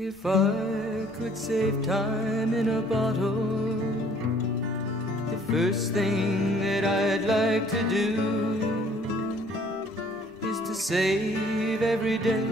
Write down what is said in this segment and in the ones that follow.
If I could save time in a bottle, the first thing that I'd like to do is to save every day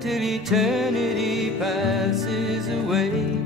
till eternity passes away,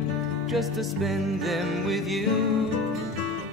just to spend them with you.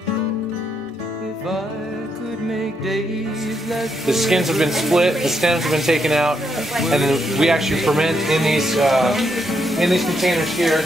If I could make days like The skins have been split, the stems have been taken out, and then we actually ferment in these uh, in these containers here.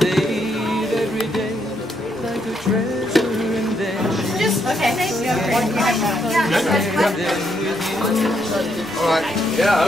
save every day like a treasure and Just, okay, thank you.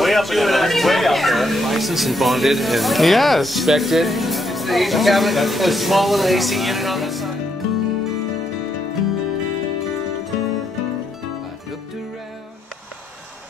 Way up there. Way up there. Licensed and bonded and Yes. inspected. It's the Asian cabinet, a small little AC unit on this side. I looked around.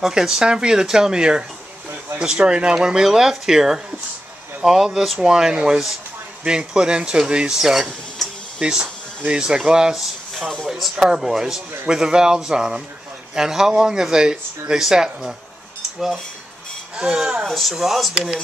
Okay, it's time for you to tell me your the story now. When we left here, all this wine was being put into these uh, these these uh, glass Carboys. carboys with the valves on them. And how long have they they sat in the? Well, the, the Syrah's been in,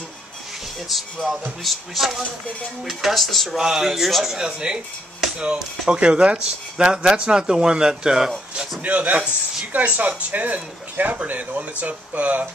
it's, well, that we, we, How long have they been? we pressed the Syrah three years ago. 2008. So Okay, well that's that that's not the one that. Uh, that's no, that's you guys saw 10 Cabernet, the one that's up, uh,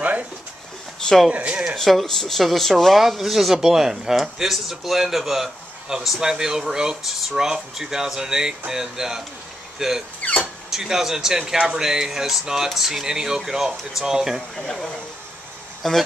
right? So Yeah, yeah, yeah. so so the Syrah. This is a blend, huh? This is a blend of a of a slightly over oaked Syrah from 2008, and uh, the 2010 Cabernet has not seen any oak at all. It's all Okay. And the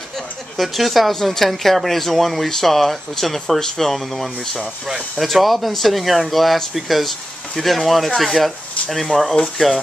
the 2010 Cabernet is the one we saw. It's in the first film and the one we saw. right. And it's all been sitting here in glass because you didn't Yeah, want it to get any more oak, uh,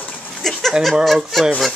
any more oak flavor.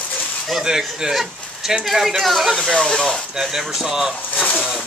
Well, the the 10 There Cab never go. went in the barrel at all. That never saw um,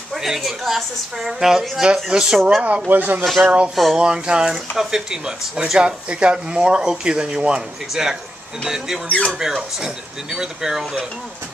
We're gonna get glasses for Now everybody. the like the this. Syrah was in the barrel for a long time, About 15 months. and it got it got more oaky than you wanted. exactly. And the, they were newer barrels. And the, the newer the barrel, the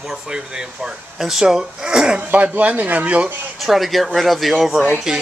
more flavor they impart. And so, by blending them, you'll try to get rid of the over oaky.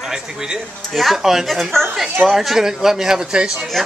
I think we did. Yeah, Oh, and- it's and- perfect. Well, aren't you going to let me have a taste? Yeah.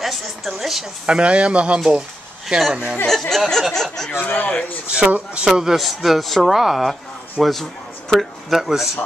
This is delicious. I mean, I am a humble cameraman. But. Right. So, so this the Syrah was pre- that was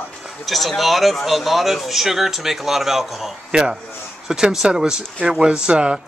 Just a lot of a lot of sugar to make a lot of alcohol. yeah. So Tim said it was it was uh,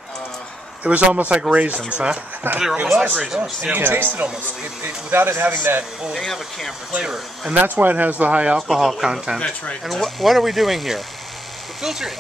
it was almost like raisins, huh? They're almost like raisins. And you Yeah. can taste it almost it, it, without it having that whole They have a camper. flavor. And that's why it has the high alcohol content. That's right. And what what are we doing here? We're filtering.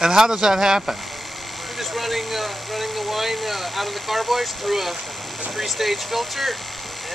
And how does that happen? We're just running uh, running the wine uh, out of the carboys through a, a three-stage filter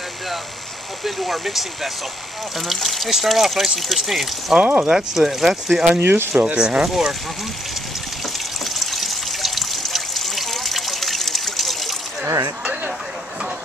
and uh, up into our mixing vessel. And then They start off nice and pristine. oh, that's the that's the unused filter, That's huh? before. All right.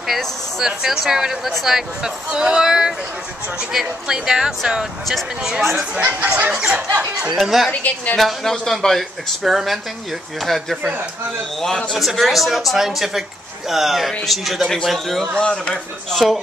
Okay, this is the filter, what it looks like before you get cleaned out, so just been used. And that now, that was done by experimenting. You you had different. Lots So it's a very scientific uh, procedure that we went a through. lot of effort. So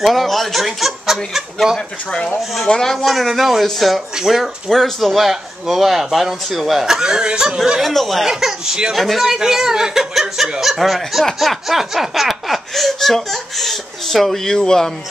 what A I lot of drinking. I mean, Well- you have to try all the what I wanted to know is uh, where where's the lab? The lab. I don't see the lab. There is no You're in the lab. She I mean- unfortunately passed away a couple years ago. All right. so so you um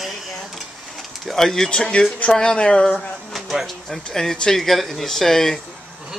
uh, you t- you try on error Right. and and until you get it and you say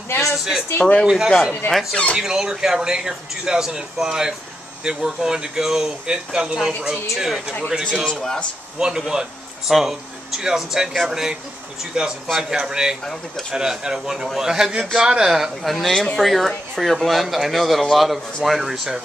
Now, This is it. Christine, hooray We we've have got some- it right. Some even older Cabernet here from 2005 that we're going to go. It got a little over to oak too. or That we're going To to go glass. one to one. Oh. So 2010 Cabernet with 2005 Cabernet I don't think that's at a at a one to one. have you got a, a name for your for your blend? I know that a lot of wineries have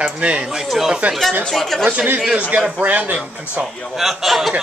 have names. I don't. I think- You gotta think of what you need to do is get a branding consultant. Okay.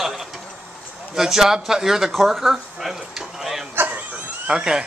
The job. T- you're the corker. I am the broker. Okay.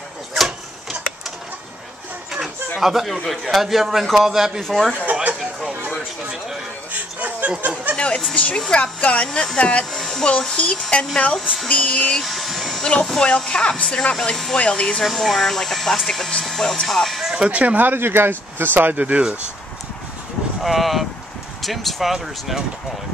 I'll bet- have you ever been called that before? No, it's the shrink wrap gun that will heat and melt the little foil caps. They're not really foil. These are more like a plastic with just a foil top. So Tim, how did you guys decide to do this? Uh, Tim's father is an alcoholic.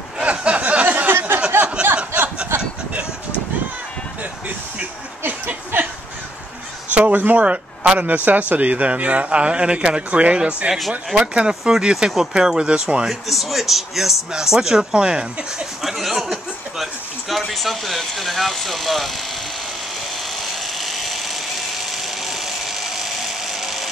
So it was more out of necessity than uh, uh, any kind of creative. What, what kind of food do you think will pair with this wine? The switch. Yes, master. What's your plan? I don't know, but it's got to be something that's going to have some. Uh,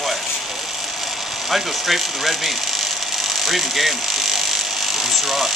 boy, I'd go straight for the red meat, or even game with the Syrah.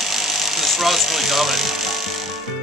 The Syrah is really dominant.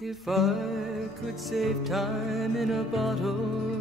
If I could save time in a bottle,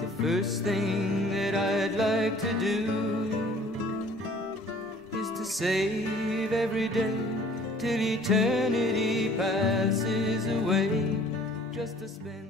the first thing that I'd like to do is to save every day till eternity passes away, just to spend.